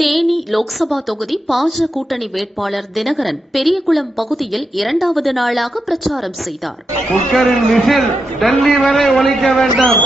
தேனி லோக்சபா தொகுதி பாஜ கூட்டணி வேட்பாளர் தினகரன் பெரியகுளம் பகுதியில் இரண்டாவது நாளாக பிரச்சாரம் செய்தார். குக்கரின் விசில் டெல்லி வரை ஒழிக்க வேண்டும்.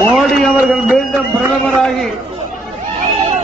மோடி அவர்கள் மீண்டும் பிரதமராகி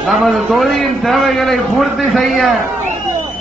நமது தொழிலின் தேவைகளை பூர்த்தி செய்ய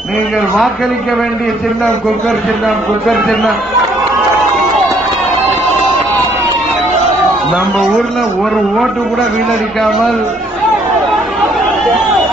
நீங்கள் வாக்களிக்க வேண்டிய சின்னம் குக்கர் சின்னம் குக்கர் சின்னம். நம்ம ஊர்ல ஒரு ஓட்டு கூட வீணடிக்காமல்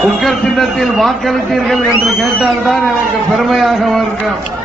உங்கள் சின்னத்தில் வாக்களித்தீர்கள் என்று கேட்டால்தான் எனக்கு பெருமையாக இருக்கும்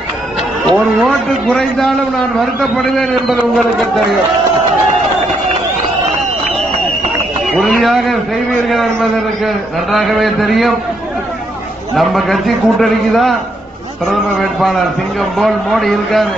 ஒரு ஓட்டு குறைந்தாலும் நான் வருத்தப்படுவேன் என்பது உங்களுக்கு தெரியும். உறுதியாக செய்வீர்கள் என்பது எனக்கு நன்றாகவே தெரியும். நம்ம கட்சி கூட்டணிக்கு தான் பிரதம வேட்பாளர் சிங்கம் போல் மோடி இருக்காரு.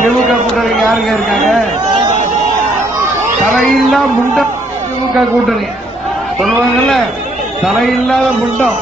திமுக கூட்டணி யாருங்க இருக்காங்க? தலையில்லா முண்ட திமுக கூட்டணி. சொல்லுவாங்கல்ல? தலையில்லாத முண்டம்.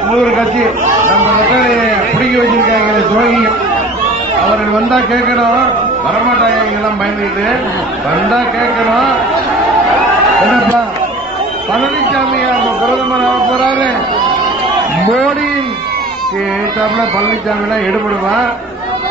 இன்னொரு கட்சி. நம்ம பிடிக்க வச்சிருக்காங்க துவங்கி அவர்கள் வந்தா கேட்கணும். வரமாட்டாங்க இங்கெல்லாம் பயந்துட்டு வந்தா கேட்கணும். என்னப்பா? பழனிசாமி அவங்க பிரதமர் ஆக போறாரு. மோடியின் ஏத்தாப்புல பழனிசாமி எல்லாம் எடுபடுவா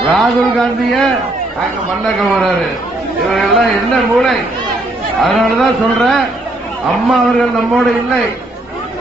ராகுல் காந்திய அங்க மண்ணக்க போறாரு. இவரெல்லாம் என்ன மூளை? அதனாலதான் சொல்றேன். அம்மா அவர்கள் நம்மோடு இல்லை.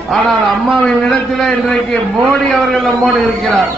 ஆனால் அம்மாவின் இடத்திலே இன்றைக்கு மோடி அவர்கள் நம்மோடு இருக்கிறார்.